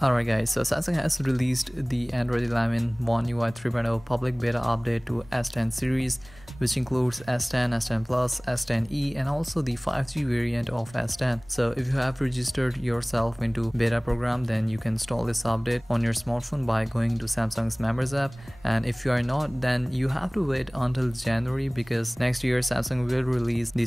Alright guys, so Samsung has released the Android 11 One UI 3.0 public beta update to S10 series which includes S10, S10 Plus, S10e and also the 5G variant of S10. So if you have registered yourself into beta program then you can install this update on your smartphone by going to Samsung's members app and if you are not then you have to wait until January because next year Samsung will release the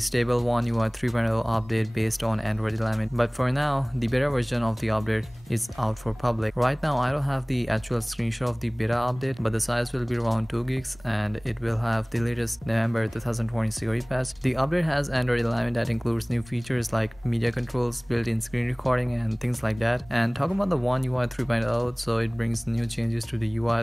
stable One UI 3.0 update based on Android 11 but for now the beta version of the update is out for public. Right now I don't have the actual screenshot of the beta update but the size will be around 2 gigs and it will have the latest November 2020 security patch. The update has Android 11 that includes new features like media controls, built-in screen recording and things like that. And talking about the One UI 3.0 so it brings new changes to the UI.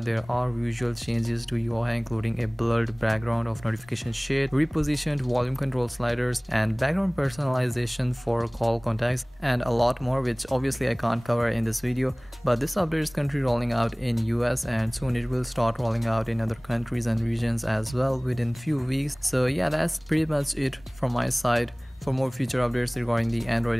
There are visual changes to UI including a blurred background of notification shade, repositioned volume control sliders and background personalization for call contacts and a lot more which obviously I can't cover in this video but this update is currently rolling out in US and soon it will start rolling out in other countries and regions as well within few weeks. So yeah that's pretty much it from my side. For more future updates regarding the Android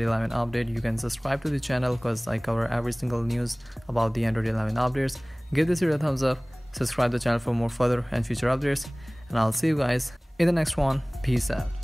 11 update you can subscribe to the channel because I cover every single news about the Android 11 updates. Give this video a thumbs up subscribe the channel for more further and future updates and I'll see you guys in the next one. Peace out